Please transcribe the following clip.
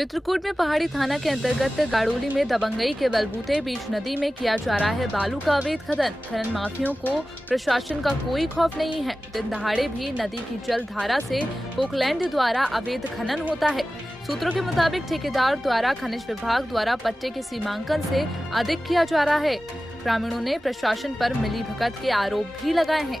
चित्रकूट में पहाड़ी थाना के अंतर्गत गाड़ोली में दबंगई के बलबूते बीच नदी में किया जा रहा है बालू का अवैध खनन। खनन माफियों को प्रशासन का कोई खौफ नहीं है। दिन दहाड़े भी नदी की जल धारा से पोकलैंड द्वारा अवैध खनन होता है। सूत्रों के मुताबिक ठेकेदार द्वारा खनिज विभाग द्वारा पट्टे के सीमांकन से अधिक किया जा रहा है। ग्रामीणों ने प्रशासन पर मिली भगत के आरोप भी लगाए हैं।